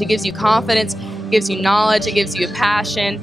It gives you confidence, gives you knowledge, it gives you a passion.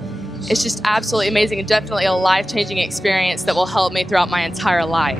It's just absolutely amazing and definitely a life changing experience that will help me throughout my entire life.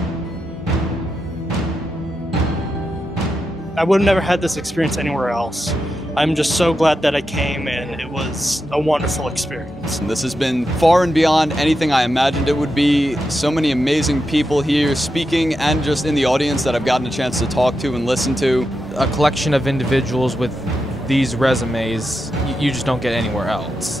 I would have never had this experience anywhere else. I'm just so glad that I came and it was a wonderful experience. This has been far and beyond anything I imagined it would be. So many amazing people here speaking and just in the audience that I've gotten a chance to talk to and listen to. A collection of individuals with these resumes you just don't get anywhere else.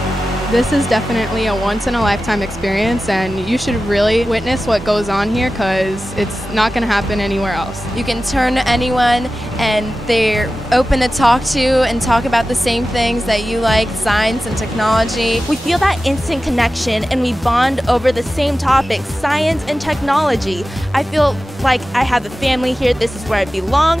This is definitely a once in a lifetime experience, and you should really witness what goes on here because it's not going to happen anywhere else. You can turn to anyone, and they're open to talk to and talk about the same things that you like science and technology. We feel that instant connection and we bond over the same topics science and technology. I feel like I have a family here. This is where I belong.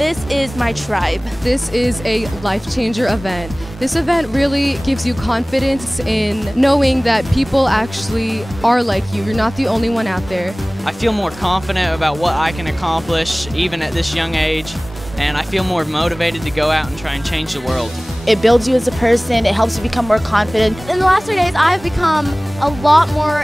This is my tribe. This is a life changer event. This event really gives you confidence in knowing that people actually are like you. You're not the only one out there. I feel more confident about what I can accomplish even at this young age, and I feel more motivated to go out and try and change the world. It builds you as a person, it helps you become more confident. In the last three days, I've become a lot more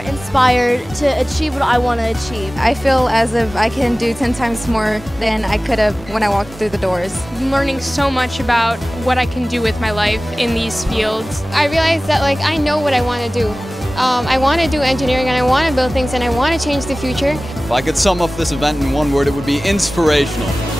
inspired to achieve what I want to achieve. I feel as if I can do 10 times more than I could have when I walked through the doors. I'm learning so much about what I can do with my life in these fields. I realized that like I know what I want to do. Um, I want to do engineering and I want to build things and I want to change the future. If I could sum up this event in one word, it would be inspirational.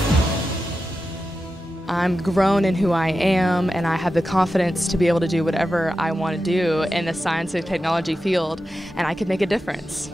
I'm grown in who I am and I have the confidence to be able to do whatever I want to do in the science and technology field and I could make a difference.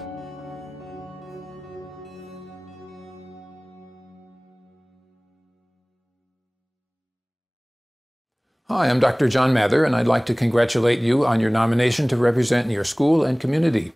Hi, I'm Dr. John Mather, and I'd like to congratulate you on your nomination to represent your school and community.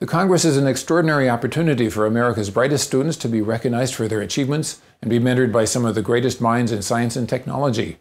The Congress is an extraordinary opportunity for America's brightest students to be recognized for their achievements and be mentored by some of the greatest minds in science and technology.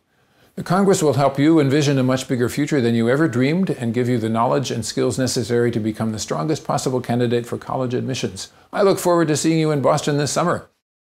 The Congress will help you envision a much bigger future than you ever dreamed and give you the knowledge and skills necessary to become the strongest possible candidate for college admissions. I look forward to seeing you in Boston this summer.